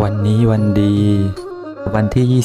วันนี้วันดี วันที่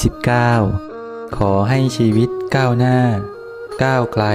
29 ขอให้ชีวิตก้าวหน้า ก้าวไกล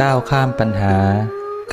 ก้าวข้ามปัญหา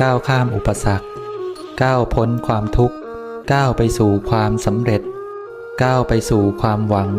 ก้าวข้ามอุปสรรค ก้าวพ้นความทุกข์ ก้าวไปสู่ความสำเร็จ ก้าวไปสู่ความหวัง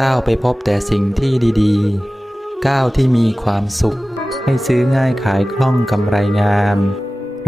ก้าวไปพบแต่สิ่งที่ดีๆ ก้าวที่มีความสุข ให้ซื้อง่ายขายคล่องกำไรงาม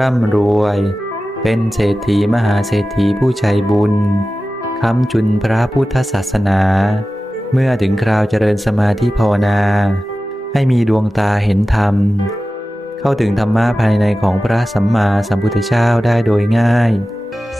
ร่ำรวย เป็นเศรษฐีมหาเศรษฐีผู้ใจบุญ ค้ำจุนพระพุทธศาสนา เมื่อถึงคราวเจริญสมาธิภาวนา ให้มีดวงตาเห็นธรรม เข้าถึงธรรมะภายในของพระสัมมาสัมพุทธเจ้าได้โดยง่าย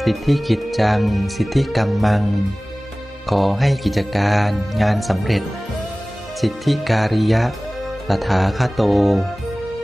สิทธิกิจจัง สิทธิกรรมมัง ขอให้กิจการงานสำเร็จ สิทธิการิยะตถาคโต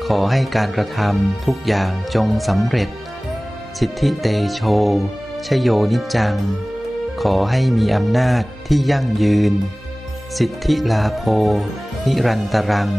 ขอให้การกระทำทุกอย่างจงสำเร็จ สิทธิเตโชชโยนิจจัง ขอให้มีอำนาจที่ยั่งยืน สิทธิลาโภ นิรันตรัง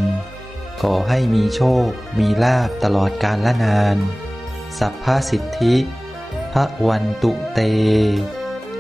ขอให้มีโชค มีลาบตลอดกาลละนาน สัพพสิทธิพระวันตุเต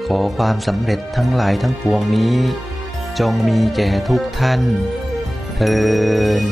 ขอความสำเร็จทั้งหลายทั้งปวงนี้ จงมีแก่ทุกท่านเทิน